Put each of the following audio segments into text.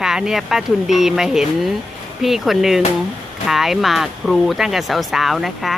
ค่ะเนี่ยป้าทุนดีมาเห็นพี่คนหนึ่งขายหมากพลูตั้งแต่สาวๆนะคะ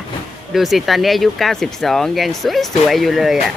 ดูสิตอนนี้อายุ 92 ยังสวยๆอยู่เลยอะ่ะ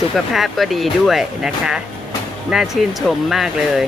สุขภาพก็ดีด้วยนะคะ น่าชื่นชมมากเลย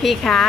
พี่คะ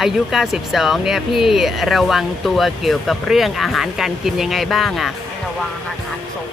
อายุ 92 เนี่ยพี่ระวังตัวเกี่ยวกับเรื่องอาหารการกินยังไงบ้างอะให้ระวังอาหารส่ง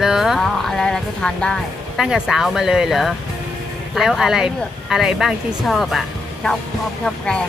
เลยเหรออ๋ออะไรอะไรก็ทานได้ ตั้งแต่สาวมาเลยเหรอ แล้วอะไรทานของเลือกอะไรบ้างที่ชอบอะชอบชอบชอบแกง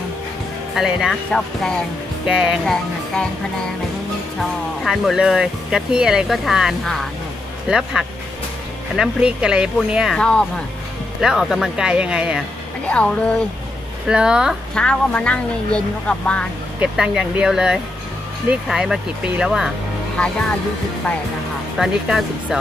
อะไรนะ ชอบแกงแกง แกงอะแกงพะแนงอะไรพวกนี้ชอบทานหมดเลยกะทิอะไรก็ทานทานเนี่ยแล้วผักน้ำพริกอะไรพวกเนี้ย ชอบอะแล้วออกกำลังกายยังไงอะไม่ได้เอาเลย เหรอ เช้าก็มานั่งนี่เย็นก็กลับบ้านเก็บตังค์อย่างเดียวเลย นี่ขายมากี่ปีแล้วอะขายได้อายุสิบแปดนะคะ ตอนนี้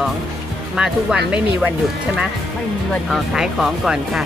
92 มาทุกวันไม่มีวันหยุดใช่ไหมไม่มีเงินอ๋อขายของก่อนค่ะ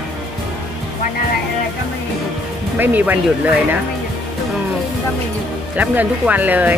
วันอะไรอะไรก็ไม่หยุดไม่มีวันหยุดเลยนะ ไม่หยุดอืมกินก็ไม่หยุดรับเงินทุกวันเลย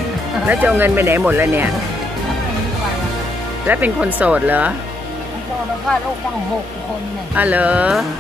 แล้วจะเอาเงินไปไหนหมดแล้วเนี่ยไม่ทุกวันละค่ะแล้วเป็นคนโสดเหรอแล้วก็แล้วก็ลูกตั้งหกคนเนี่ยอ๋อเหรอ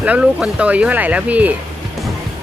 แล้วลูกคนโตอายุเท่าไหร่แล้วพี่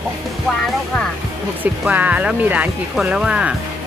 หกสิบกว่าแล้วค่ะ60กว่าแล้วมีหลานกี่คนแล้วว่า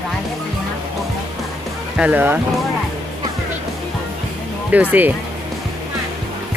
ร้านก็มีห้าคนแล้วค่ะอ๋อเหรอ รู้อะไร ดูสิ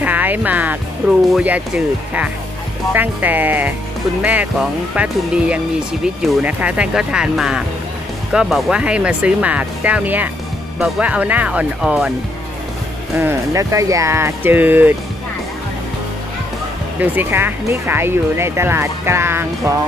ขายหมากครูยาจืดค่ะ ตั้งแต่คุณแม่ของป้าทุนดียังมีชีวิตอยู่นะคะ ท่านก็ทานหมาก ก็บอกว่าให้มาซื้อหมากเจ้าเนี้ย บอกว่าเอาหน้าอ่อนๆเออแล้วก็ยาจืด ดูสิคะ นี่ขายอยู่ในตลาดกลางของ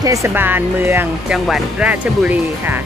เทศบาลเมืองจังหวัดราชบุรีค่ะ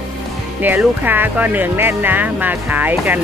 เนี่ยลูกค้าก็เนืองแน่นนะ มาขายกัน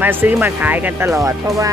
มาซื้อมาขายกันตลอด เพราะว่า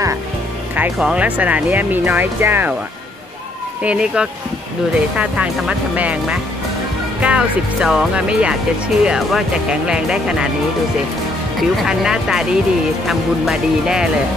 ขายของลักษณะนี้มีน้อยเจ้าอะนี่นี่ก็ดูเลยท่าทางธรรมะทแมงไหม92อะไม่อยากจะเชื่อว่าจะแข็งแรงได้ขนาดนี้ดูสิ ผิวพรรณหน้าตาดีดีๆทำบุญมาดีแน่เลย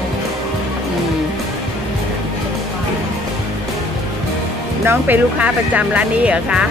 น้องเป็นลูกค้าประจำร้านนี้เหรอคะ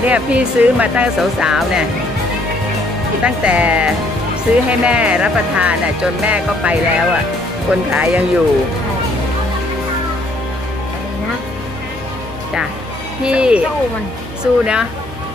เนี่ยพี่ซื้อมาตั้งสาวๆเนี่ยตั้งแต่ ซื้อให้แม่รับประทานอะ จนแม่ก็ไปแล้วอะ คนขายยังอยู่อะไรนะจ้ะพี่สู้มันสู้นะ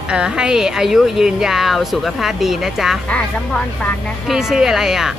เอ่อให้อายุยืนยาวสุขภาพดีนะจ๊ะอ่าสัมพรปานนะคะพี่ชื่ออะไรอะ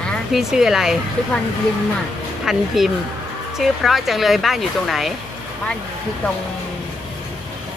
อ่าพี่ชื่ออะไรพี่พันพิมพ์อะพันพิมพ์ ชื่อเพราะจังเลยบ้านอยู่ตรงไหน บ้านอยู่ที่ตรง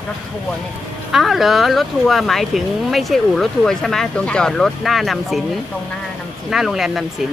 รถทัวร์เนี่ย อ้าวเหรอรถทัวร์หมายถึงไม่ใช่อู่รถทัวร์ใช่ไหมตรงจอดรถหน้านำสินตรงตรงหน้านำสินหน้าโรงแรมนำสิน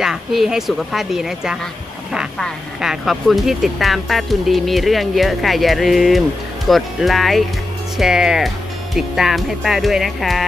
จ้ะพี่ให้สุขภาพดีนะจ๊ะค่ะค่ะป้าค่ะค่ะขอบคุณที่ติดตามป้าทุนดีมีเรื่องเยอะค่ะอย่าลืม กดไลค์แชร์ติดตามให้ป้าด้วยนะคะ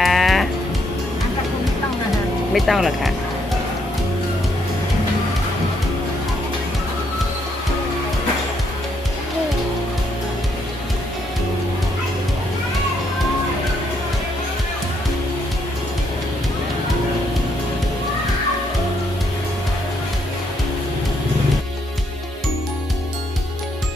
อันก็คงไม่ต้องนะคะไม่ต้องหรอกค่ะ